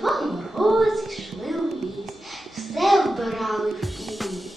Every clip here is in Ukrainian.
Два морози йшли у ліс, все вбирали в піні.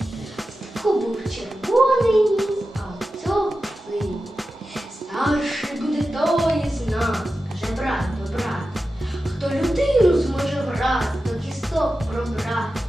Таку був червоний а у. Старший буде той із каже брат до брата, хто людину зможе врати, до кісток пробрати.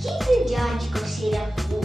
Їде дядько сіляку,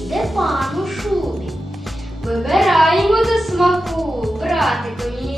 іде пан шубі. Вибираємо до смаку, братико мій.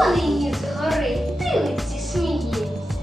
А з гори дивиться, сміється.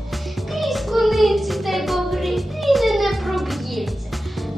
Крізь куниці та й бобри він і не проб'ється.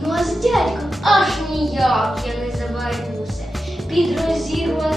Ну а з дядьком аж ніяк я не забарюся. Під розірваний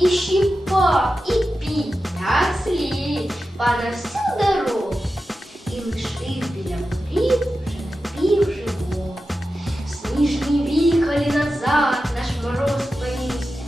І щіпав, і пій, як слід, пана всю дорогу. І лишив біля воріт вже напівживого. В сніжні віхолі назад наш мороз понісся.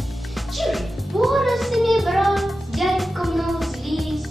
Чи ж мій брат з дядьком на узліссі,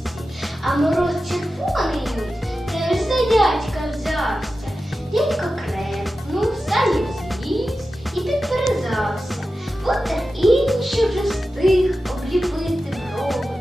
а мороз червоний теж за дядька взявся. Дядько крепнув, сам зліз і підперезався. От та інші вже встиг обліпити брови.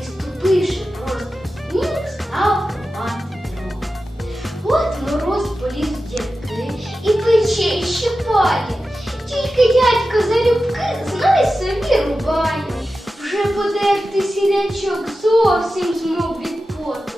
І ступивши просто сніг, став рубати дрова. От мороз поліз в і пече щипає. Тільки дядько залюбки, знай собі рубає. Вже подертий сірячок зовсім змов від поту.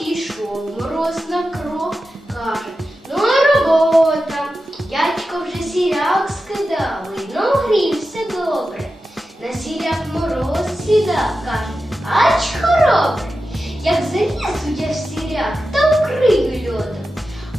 Відійшов мороз на кров, каже, ну і робота. Дядько вже сіряк скидав, На сіряк мороз сідав, каже, ач хоробре. Як залізу я в сіряк та вкрию льодом.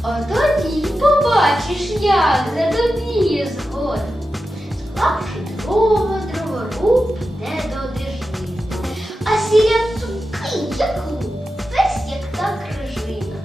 А тоді побачиш, як задобіє згодом. Склавши дрова, дроворуб іде до. А сіряк цупкий, як лук, весь як та крижина.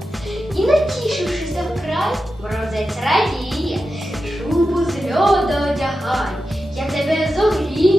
І натішившися вкрай, морозець радіє, шубу з льода одягай, я тебе зогрію.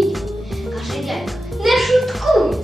Каже дядько, не шуткуй,